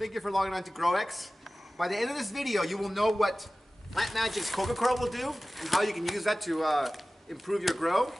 Thank you for logging on to Growex. By the end of this video, you will know what Plant Magic's Coco Coir will do and how you can use that to uh, improve your grow.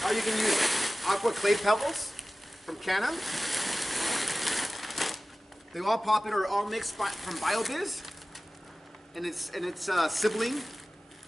How you can use Aqua Clay Pebbles from Canna. The all popular all mix bi- from Bio-Bizz. And it's, and its uh, sibling,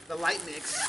the Light Mix,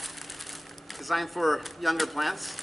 designed for younger plants.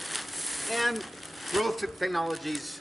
And Growth Technologies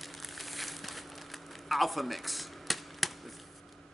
Alpha Mix.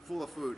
Full of food.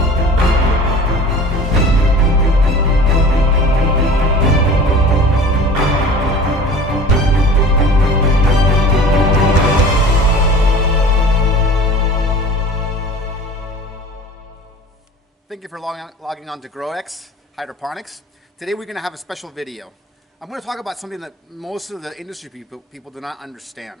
Logging on to Growex Hydroponics. Today we're going to have a special video. I'm going to talk about something that most of the industry people, people do not understand.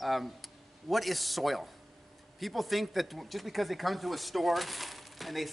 Um, what is soil? People think that just because they come to a store and they,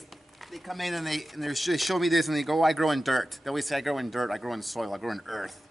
they come in and they, and they show me this and they go, "Oh, I grow in dirt. They always say, I grow in dirt, I grow in soil, I grow in earth.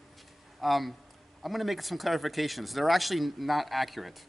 Um, I'm going to make some clarifications. They're actually not accurate.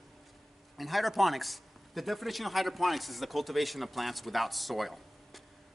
In hydroponics, the definition of hydroponics is the cultivation of plants without soil.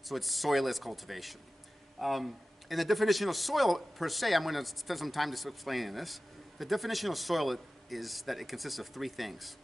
So it's soilless cultivation. Um, and the definition of soil per se, I'm going to spend some time just explaining this. The definition of soil is that it consists of three things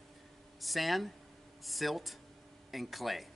sand, silt, and clay.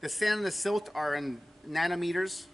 The sand and the silt are in nanometers,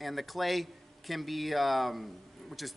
and the clay can be, um, which is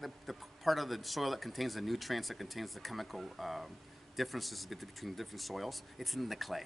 the, the part of the soil that contains the nutrients, that contains the chemical um, differences between different soils, it's in the clay.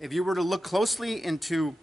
If you were to look closely into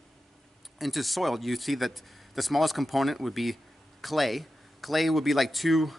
into soil, you see that the smallest component would be clay. Clay would be like two,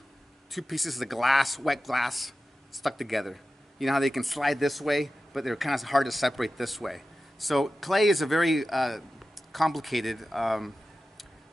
two pieces of glass, wet glass, stuck together. You know how they can slide this way, but they're kind of hard to separate this way. So clay is a very uh, complicated, um,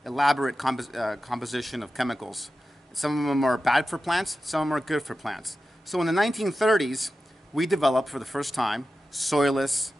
elaborate uh, composition of chemicals. Some of them are bad for plants, some of them are good for plants. So in the 1930s, we developed for the first time soilless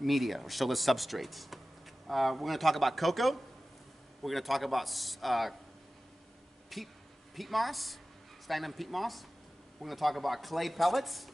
media or soilless substrates. Uh, we're going to talk about cocoa. We're going to talk about uh, peat, peat moss, sphagnum peat moss. We're going to talk about clay pellets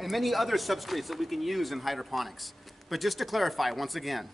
and many other substrates that we can use in hydroponics. But just to clarify, once again,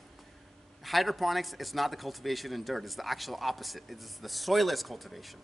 hydroponics is not the cultivation in dirt. It's the actual opposite. It's the soilless cultivation.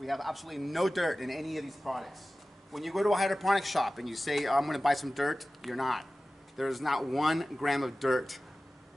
We have absolutely no dirt in any of these products. When you go to a hydroponic shop and you say, I'm going to buy some dirt, you're not. There's not one gram of dirt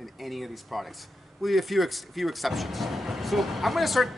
in any of these products, with a few, ex- few exceptions. So I'm going to start.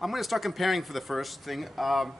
I'm going to start comparing for the first thing, um,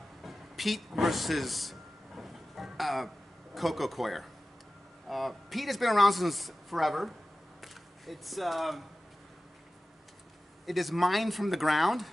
peat versus uh, coco coir. Uh, peat has been around since forever. It's um, it is mined from the ground.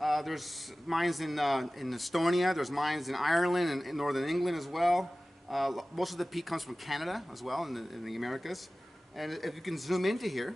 Uh, there's mines in, uh, in Estonia, there's mines in Ireland and in northern England as well. Uh, most of the peat comes from Canada as well, in the, in the Americas. And if you can zoom into here,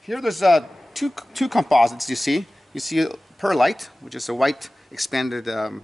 here there's uh, two, two composites you see. You see perlite, which is a white expanded um,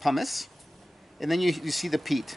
pumice, and then you, you see the peat.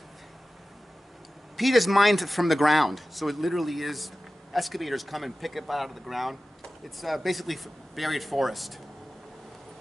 Peat is mined from the ground, so it literally is, excavators come and pick it out of the ground. It's uh, basically buried forest.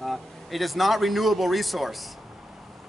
Uh, it is not renewable resource.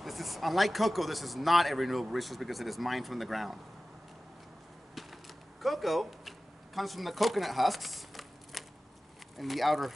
This is, unlike cocoa, this is not a renewable resource because it is mined from the ground. Cocoa comes from the coconut husks and the outer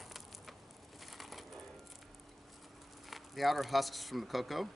the outer husks from the cocoa.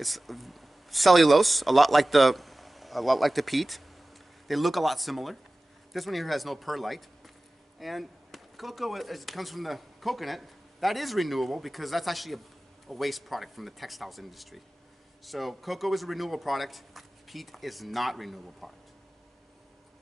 It's cellulose, a lot like the a lot like the peat. They look a lot similar. This one here has no perlite. And cocoa is, comes from the coconut. That is renewable because that's actually a, a waste product from the textiles industry. So cocoa is a renewable product. Peat is not renewable product.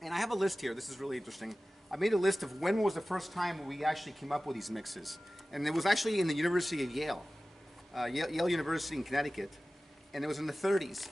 And I have a list here. This is really interesting. I made a list of when was the first time we actually came up with these mixes. And it was actually in the University of Yale, uh, Yale, Yale University in Connecticut. And it was in the 30s.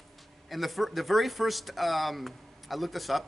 And the, the very first, um, I looked this up,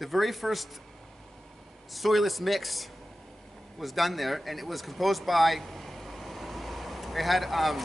the very first soilless mix was done there. And it was composed by, they had um,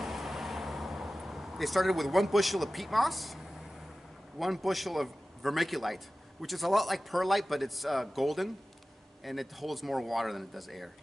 they started with one bushel of peat moss, one bushel of vermiculite, which is a lot like perlite, but it's uh, golden, and it holds more water than it does air.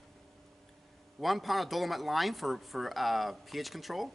One pound of dolomite lime for, for uh, pH control,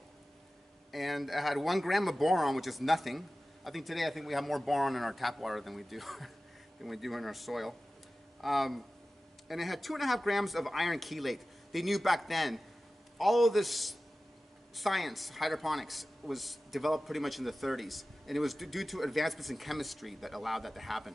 and I had one gram of boron, which is nothing. I think today I think we have more boron in our tap water than we do than we do in our soil. Um, and it had two and a half grams of iron chelate. They knew back then all of this science, hydroponics, was developed pretty much in the 30s, and it was due to advancements in chemistry that allowed that to happen.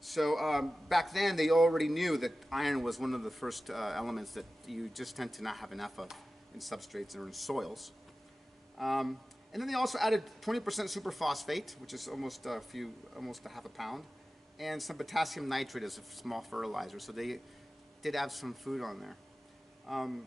So um, back then, they already knew that iron was one of the first uh, elements that you just tend to not have enough of in substrates or in soils. Um, and then they also added 20% superphosphate, which is almost a few, almost a half a pound, and some potassium nitrate as a small fertilizer. So they did have some food on there. Um,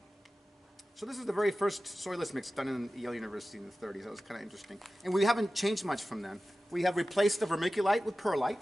so this is the very first soilless mix done in Yale University in the 30s. That was kind of interesting. And we haven't changed much from then. We have replaced the vermiculite with perlite,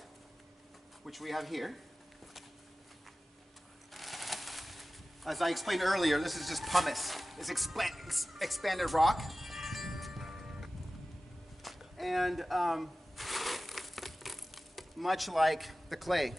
which we have here. As I explained earlier, this is just pumice. It's ex expanded rock. And um, much like the clay,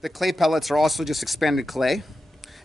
the clay pellets are also just expanded clay.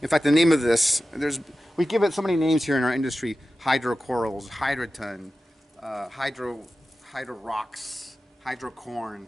In fact, the name of this, there's, we give it so many names here in our industry, hydrocorals, hydroton, uh, hydro, hydro rocks, hydrocorn.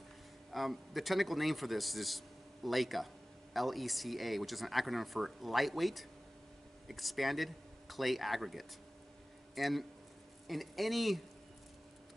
Um, the technical name for this is LECA, L-E-C-A, which is an acronym for lightweight, expanded clay aggregate. And in any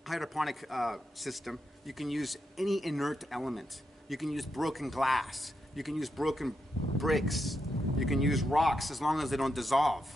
hydroponic uh, system, you can use any inert element. You can use broken glass. You can use broken bricks. You can use rocks as long as they don't dissolve,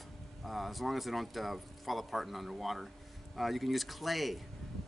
uh, as long as they don't uh, fall apart and underwater. Uh, you can use clay,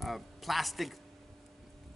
uh, plastic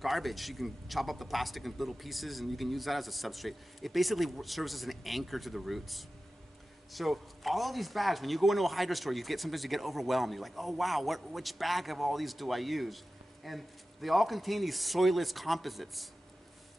garbage. You can chop up the plastic in little pieces and you can use that as a substrate. It basically serves as an anchor to the roots. So all of these bags, when you go into a hydro store, you get sometimes you get overwhelmed. You're like, oh wow, what, which bag of all these do I use? And they all contain these soilless composites.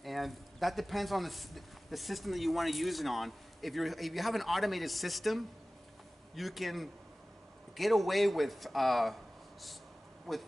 And that depends on the, the system that you want to use it on. If, you're, if you have an automated system, you can get away with, uh, with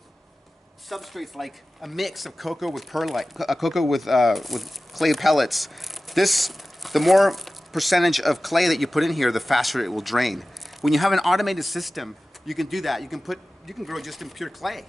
substrates like a mix of cocoa with perlite, uh, cocoa with, uh, with clay pellets. This, the more percentage of clay that you put in here, the faster it will drain. When you have an automated system, you can do that. You can put, you can grow just in pure clay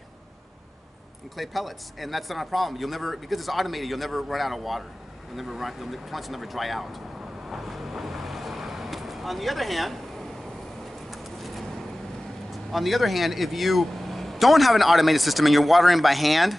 and clay pellets, and that's not a problem. You'll never, because it's automated, you'll never run out of water. You'll never run, the plants will never dry out. On the other hand, on the other hand, if you don't have an automated system and you're watering by hand,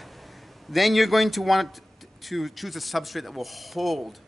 then you're going to want to choose a substrate that will hold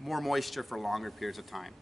more moisture for longer periods of time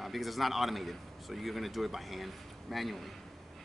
uh, because it's not automated. So you're going to do it by hand, manually.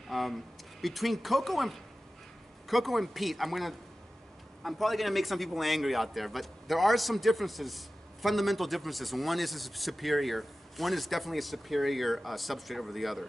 Um, between cocoa and cocoa and peat, I'm going to I'm probably going to make some people angry out there, but there are some differences, fundamental differences. One is superior. One is definitely a superior uh, substrate over the other.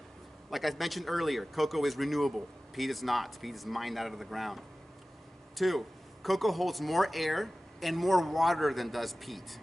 Like I mentioned earlier, cocoa is renewable. Peat is not. Peat is mined out of the ground. Two, cocoa holds more air and more water than does peat.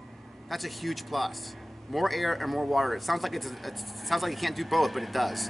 That's a huge plus. More air and more water. It sounds like it's, it sounds like you can't do both, but it does.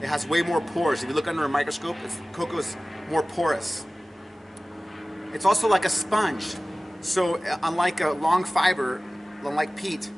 It has way more pores. If you look under a microscope, it's, cocoa is more porous. It's also like a sponge. So uh, unlike a long fiber, unlike peat,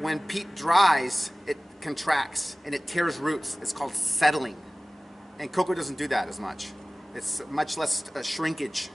when peat dries, it contracts and it tears roots. It's called settling. And cocoa doesn't do that as much. It's much less uh, shrinkage.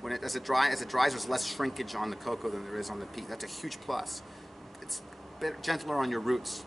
When it, as, it dry, as it dries, there's less shrinkage on the cocoa than there is on the peat. That's a huge plus. It's gentler on your roots.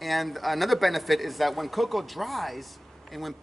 And another benefit is that when cocoa dries and when,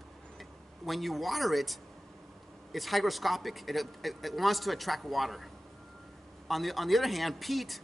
when you water it, it's hygroscopic. It, it, it wants to attract water. On the, on the other hand, peat,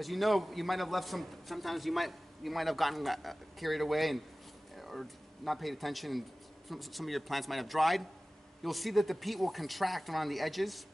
as you know, you might have left some, sometimes you might, you might have gotten uh, carried away and, or not paid attention some, some of your plants might have dried. You'll see that the peat will contract around the edges.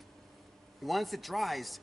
Once it dries,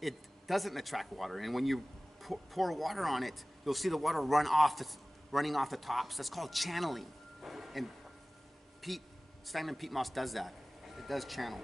it doesn't attract water. And when you pour, pour water on it, you'll see the water run off the, running off the tops. That's called channeling. And peat, sphagnum peat moss does that. It does channel.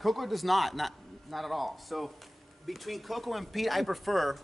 Cocoa does not, not, not at all. So between cocoa and peat, I prefer,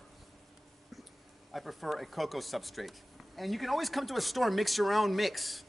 I prefer a cocoa substrate. And you can always come to a store and mix your own mix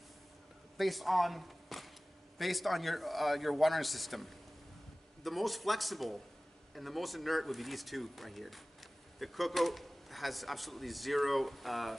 based on based on your, uh, your watering system. The most flexible and the most inert would be these two right here. The cocoa has absolutely zero uh,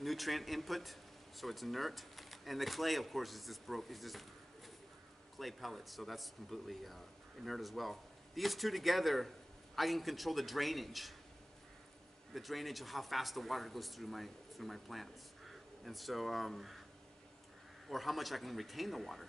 nutrient input, so it's inert. And the clay, of course, is just broke, is just clay pellets, so that's completely uh, inert as well. These two together, I can control the drainage, the drainage of how fast the water goes through my through my plants, and so um, or how much I can retain the water.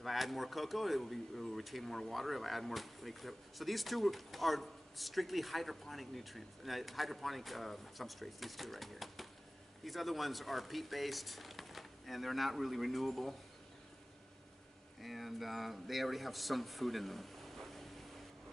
If I add more cocoa, it will be it will retain more water. If I add more, so these two are strictly hydroponic nutrients, uh, hydroponic uh, substrates. These two right here. These other ones are peat based, and they're not really renewable and uh, they already have some food in them.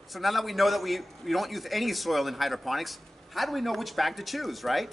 So now that we know that we, we don't use any soil in hydroponics, how do we know which bag to choose, right?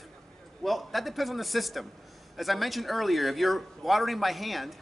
Well, that depends on the system. As I mentioned earlier, if you're watering by hand,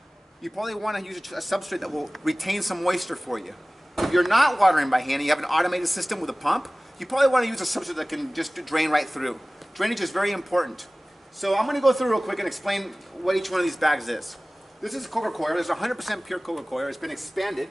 you probably want to use a substrate that will retain some moisture for you. If you're not watering by hand and you have an automated system with a pump, you probably want to use a substrate that can just drain right through. Drainage is very important. So I'm going to go through real quick and explain what each one of these bags is. This is coco coir. It's 100% pure coco coir. It's been expanded,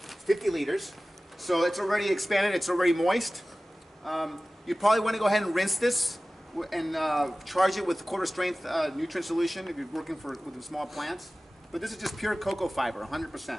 50 liters. So it's already expanded. It's already moist. Um, you probably want to go ahead and rinse this and uh, charge it with quarter strength uh, nutrient solution if you're working for with small plants. But this is just pure cocoa fiber, 100%.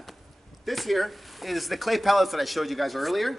This here is the clay pellets that I showed you guys earlier.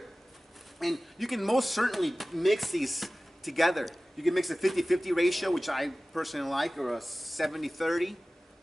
And you can most certainly mix these together. You can mix a 50-50 ratio, which I personally like, or a 70-30.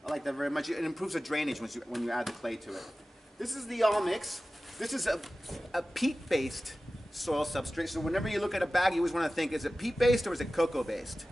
I like that very much. It improves the drainage once you, when you add the clay to it. This is the all mix. This is a, a peat-based soil substrate. So whenever you look at a bag, you always want to think, is it peat-based or is it cocoa-based?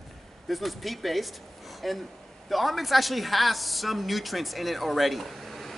This one's peat-based. And the all mix actually has some nutrients in it already.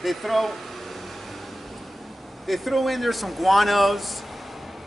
They throw, they throw in there some guanos,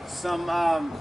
some um,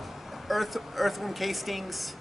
earth, earthworm castings.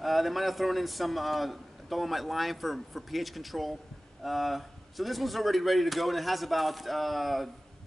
Uh, they might have thrown in some uh, dolomite lime for, for pH control. Uh, so this one's already ready to go and it has about uh,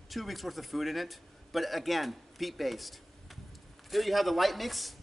two weeks worth of food in it. But again, peat based. Here you have the light mix.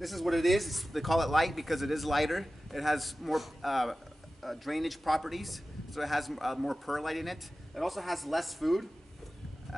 This is what it is. It's, they call it light because it is lighter. It has more uh, uh drainage properties, so it has uh, more perlite in it. It also has less food,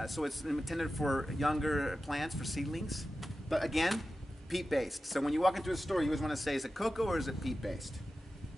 so it's intended for younger plants, for seedlings. But again, peat based. So when you walk into a store, you always want to say, is it cocoa or is it peat based?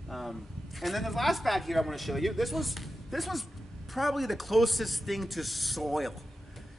Um, and then the last bag here I want to show you, this was, this was probably the closest thing to soil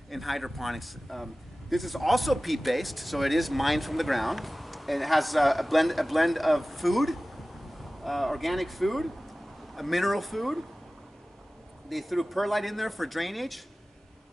in hydroponics. Um, this is also peat based, so it is mined from the ground. And it has uh, a, blend, a blend of food, uh, organic food, a mineral food. They threw perlite in there for drainage.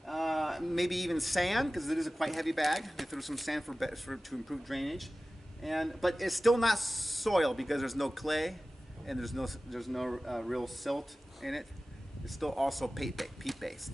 Uh, maybe even sand, because it is a quite heavy bag. They threw some sand for, for, to improve drainage. And, but it's still not soil because there's no clay and there's no there's no uh, real silt in it. It's still also peat, peat based.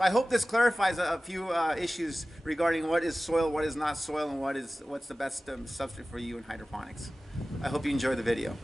So I hope this clarifies a, a few uh, issues regarding what is soil, what is not soil, and what is what's the best um, substrate for you in hydroponics. I hope you enjoy the video.